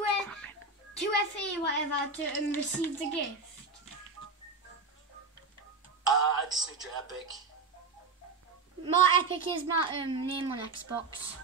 two uh, two FA whatever to um, receive the gift? Uh, I just need your epic. My epic is my um, name on Xbox.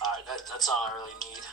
Alright, that, that's all I really need.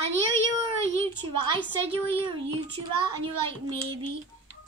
I knew you were a YouTuber. I said you were a YouTuber, and you were like maybe.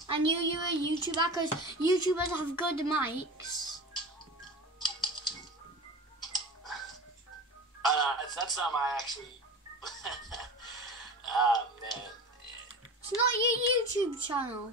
I knew you were a YouTuber because YouTubers have good mics. Uh, that's, not my actually. Ah man. It's not your YouTube channel.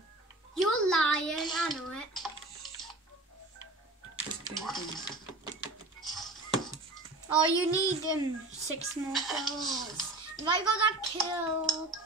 You're lying. I know it. Oh, you need um six more kills. I got that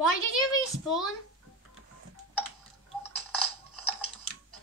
Why did you respawn? Uh,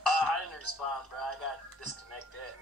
I didn't respond, bro. I got disconnected.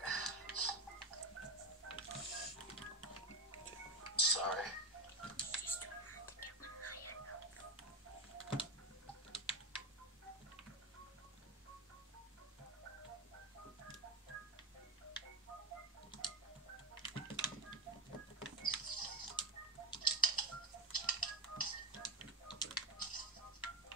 Sorry.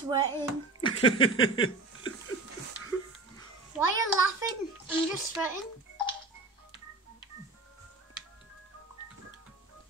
Sweating. Why are you laughing? I'm just sweating.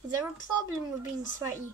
Is there a problem with being sweaty?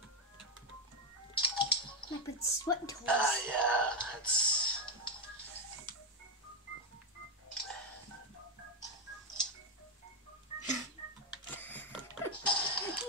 Like with sweat tools. Uh, yeah, it's.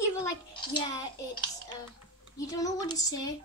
You were like, yeah, it's, uh, you don't know what to say.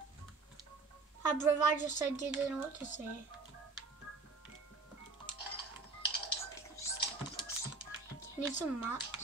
Brother, I just said you don't know what to say. Need some mats.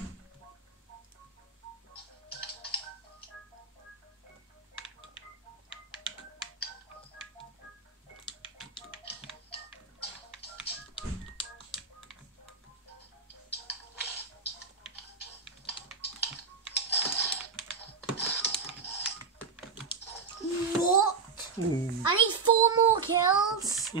What? I need four more kills. Hmm.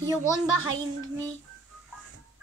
You're one behind me.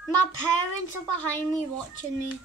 My parents are behind me watching me.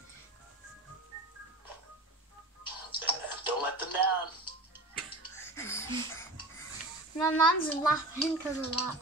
Don't let them down. My man's laughing because of that.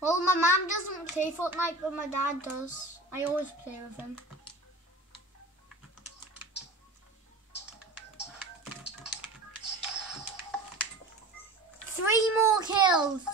Well, my mum doesn't play Fortnite, but my dad does. I always play with him. Three more kills.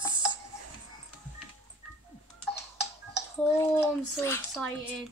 Oh, I'm so excited.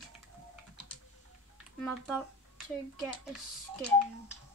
I'm about to get a skin.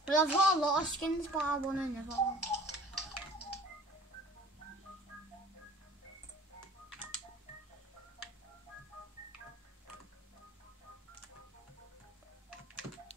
Well, I've got a lot of skins, but I want another one.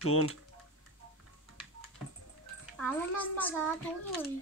Don't. I remember that, don't worry.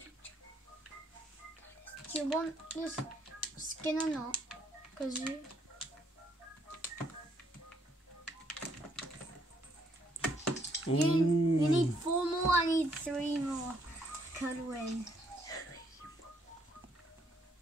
Do you want this skin or not? Because you... You, you need four more, I need three more. Could win.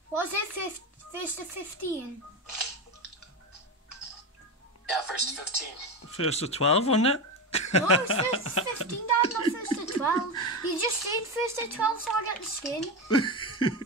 What was it, fif- first to 15? Yeah, first to 15. First to 12, wasn't it? No, first 15, Dad, not first to 12. You just said first to 12 so I get the skin.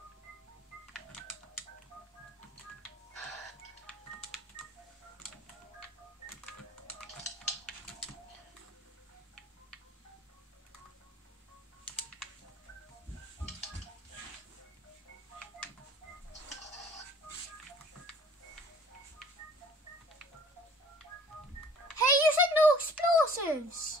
explosives.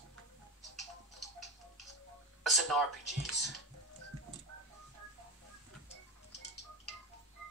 I said RPGs.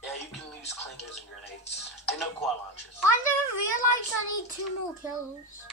Yeah, you can use clingers and grenades. And no quad launchers. I never realized I need two more kills.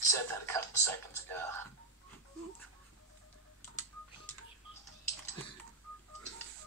Said that a couple seconds ago.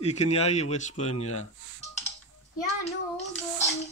You can hear you whispering, yeah. Yeah, I know, but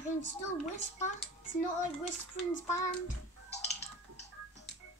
I can still whisper. It's not like Whispering's banned.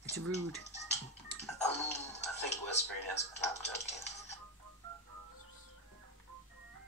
It's rude. Um, I think whispering is. I'm joking.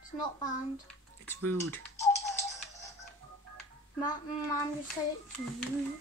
It's not banned. It's rude. My mum just said it's rude.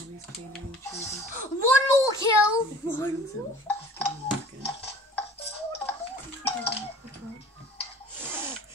Always cleaning children. One more kill. One Hands more.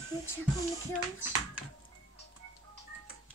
Just give him a skin. We'll check on the kills.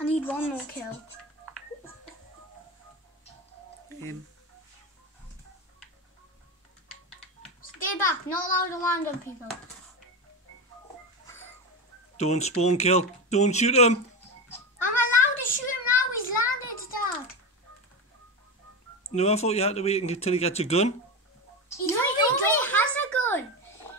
I need one more kill. Him. Stay back. Not allowed to land on people. Don't spawn kill. Don't shoot him. I'm allowed to shoot him now. He's landed, Dad. No, I thought you had to wait until he gets a gun.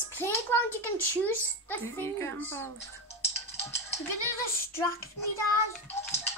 It's playground. You can choose the You get things. You're gonna distract me, Dad.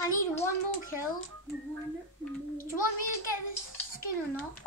I need one more kill. Do you want me to get this skin or not?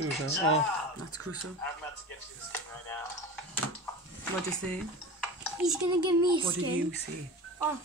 Who's Good that? job. Oh. That's Crusoe. I'm about to get you this thing right now. What'd you say? He's gonna give me a What skin. did you say? Oh,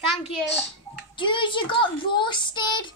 thank you. Dude, you got roasted.